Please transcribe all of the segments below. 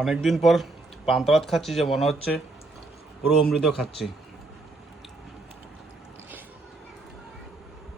অনেকদিন পর পান্তা ভাত খাচ্ছি যে মনে হচ্ছে পুরো অমৃত খাচ্ছি।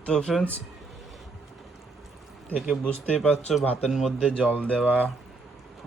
তো ফ্রেন্ডস থেকে বুঝতেই পারছ ভাতের মধ্যে জল দেওয়া,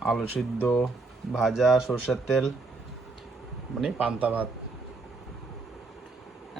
আলু সিদ্ধ, ভাজা, সর্ষের তেল মানে পান্তা ভাত।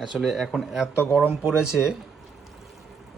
আসলে এখন এত গরম পড়েছে,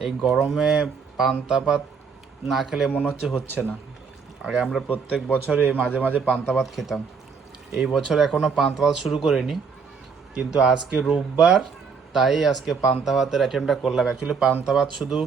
এই গরমে পান্তা ভাত না খেলে মনে হচ্ছে হচ্ছে না। আগে আমরা প্রত্যেক বছরে মাঝে মাঝে পান্তা ভাত খেতাম। এই বছর এখনও পান্তা ভাত শুরু করিনি, কিন্তু আজকে রোববার, তাই আজকে পান্তা ভাতের আইটেমটা করলাম। অ্যাকচুয়ালি পান্তা ভাত শুধু,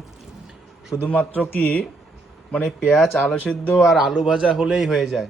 শুধুমাত্র কি মানে পেঁয়াজ, আলু সিদ্ধ আর আলু ভাজা হলেই হয়ে যায়।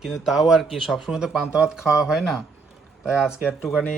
কিন্তু তাও আর কি, সবসময় তো পান্তা ভাত খাওয়া হয় না। তাই আজকে একটুখানি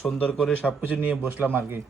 সুন্দর করে সব কিছু নিয়ে বসলাম আর কি।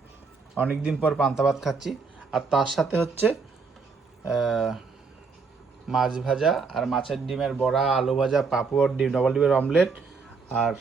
অনেকদিন পর পান্তা ভাত খাচ্ছি। আর তার সাথে হচ্ছে মাছ ভাজা আর মাছের ডিমের বড়া, আলু ভাজা পাঁপড় ডিম ডবল ডিমের অমলেট আর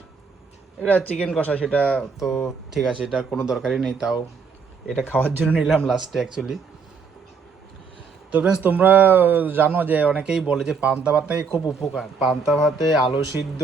এটা চিকেন কষা, সেটা তো ঠিক আছে, এটা কোনো দরকারই নেই, তাও এটা খাওয়ার জন্য নিলাম লাস্টে অ্যাকচুয়ালি তো ফ্রেন্ডস তোমরা জানো যে অনেকেই বলে যে পান্তা ভাত নাকি খুব উপকার। পান্তা ভাতে আলু সিদ্ধ,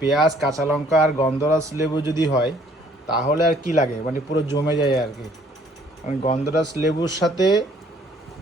পেঁয়াজ, কাঁচা লঙ্কা আর গন্ধরাস লেবু যদি হয়, তাহলে আর কি লাগে? মানে পুরো জমে যায় আর কি। মানে গন্ধরাস লেবুর সাথে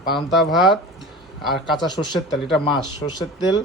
পান্তা ভাত আর কাঁচা সর্ষের তেল, এটা মাছ। সর্ষের তেল,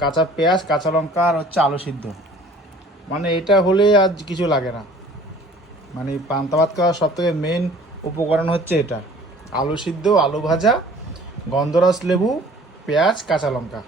কাঁচা পেঁয়াজ, কাঁচা লঙ্কা আর হচ্ছে আলু সিদ্ধ। মানে এটা হলে আর কিছু লাগে না। মানে পান্তা ভাত খাওয়ার সব থেকে মেন উপকরণ হচ্ছে এটা। আলু সিদ্ধ, আলু ভাজা গন্ধরস লেবু, পেঁয়াজ, কাঁচা লঙ্কা।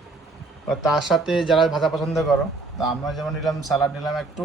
তার সাথে যারা ভাজা পছন্দ করো, তো আমরা যেমন নিলাম সালাড নিলাম একটু।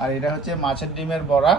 আর এটা হচ্ছে মাছের ডিমের বড়া।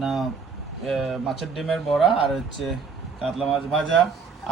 না মাছের ডিমের বড়া আর হচ্ছে কাতলা মাছ ভাজা,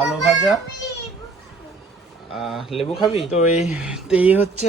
আলু ভাজা। লেবু খাবি? তো এই এই হচ্ছে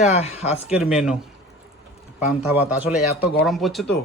আজকের মেনু পান্থা ভাত। আসলে এত গরম পড়ছে তো।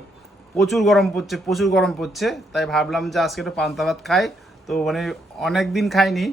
প্রচুর গরম পড়ছে, প্রচুর গরম পড়ছে। তাই ভাবলাম যে আজকে একটু পান্তা ভাত খাই। তো মানে অনেক দিন খাইনি।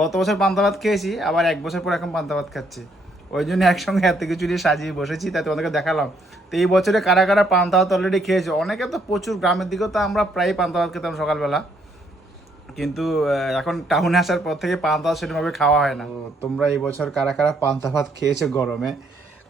গত বছর পান্তা ভাত খেয়েছি, আবার এক বছর পর এখন পান্তা ভাত খাচ্ছি। ওই জন্য একসঙ্গে এত কিছু নিয়ে সাজিয়ে বসেছি, তাই তোমাদেরকে দেখালাম। তো এই বছরে কারা কারা পান্তা ভাত অলরেডি খেয়েছে? অনেকে তো প্রচুর, গ্রামের দিকেও তো আমরা প্রায় পান্তা ভাত খেতাম সকালবেলা। কিন্তু এখন টাউনে আসার পর থেকে পান্তা সেরকমভাবে খাওয়া হয় না। তোমরা এই বছর কারা কারা পান্তা ভাত খেয়েছো গরমে?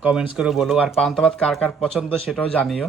কমেন্টস করে বলো। আর পান্তা ভাত কার কার পছন্দ সেটাও জানিও।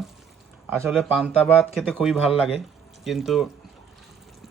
আসলে পান্তা ভাত খেতে খুবই ভালো লাগে, কিন্তু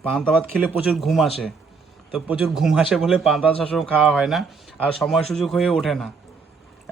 পান্তা ভাত খেলে প্রচুর ঘুম আসে। তো প্রচুর ঘুম আসে বলে পান্তা সবসময় খাওয়া হয় না, আর সময় সুযোগ হয়ে ওঠে না।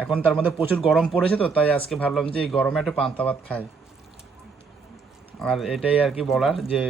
এখন তার মধ্যে প্রচুর গরম পড়েছে তো, তাই আজকে ভাবলাম যে এই গরমে একটু পান্তা ভাত খাই। আর এটাই আর কি বলার যে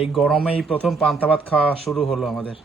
এই গরমেই প্রথম পান্তা ভাত খাওয়া শুরু হলো আমাদের।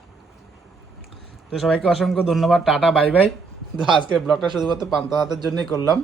তো সবাইকে অসংখ্য ধন্যবাদ, টাটা, বাই বাই। তো আজকের ব্লগটা শুধুমাত্র পান্তা ভাতের জন্যই করলাম।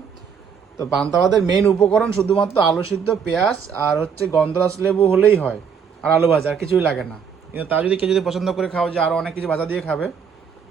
তো পান্তা ভাতের মেইন উপকরণ শুধুমাত্র আলু সিদ্ধ, পেঁয়াজ আর হচ্ছে গন্ধরাস লেবু হলেই হয়, আর আলু ভাজা, আর কিছুই লাগে না। কিন্তু তা যদি কেউ যদি পছন্দ করে খাও যে আরও অনেক কিছু ভাজা দিয়ে খাবে,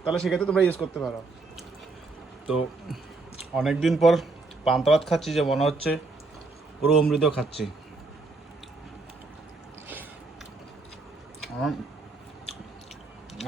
তাহলে সেক্ষেত্রে তোমরা ইউজ করতে পারো। তো অনেক দিন পর পান্তা ভাত খাচ্ছি যে মনে হচ্ছে পুরো অমৃত খাচ্ছি।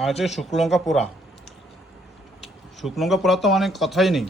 আছে শুকনো লঙ্কা পোড়া। শুকনো লঙ্কা পোড়া তো অনেক কথাই নেই।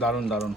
দারুণ দারুণ।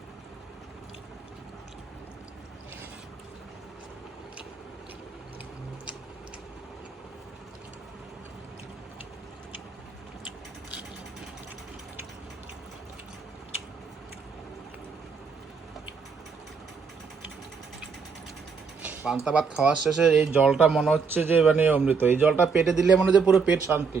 পান্তা ভাত খাওয়ার শেষে এই জলটা মনে হচ্ছে যে মানে অমৃত। এই জলটা পেটে দিলে মনে হচ্ছে পুরো পেট শান্তি।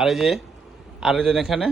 আর এই যে আরেকজন এখানে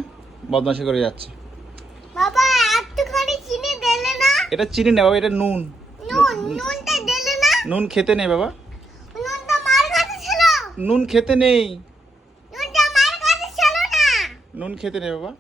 বদমাশি করে যাচ্ছে। বাবা একটুখানি চিনি দিলে না? এটা চিনি না বাবা এটা নুন। নুন নুনটা দিলে না? নুন খেতে নেই বাবা। নুনটা মার কাছে ছিল? নুন খেতে নেই। নুনটা মার কাছে ছিল না? নুন খেতে নেই বাবা।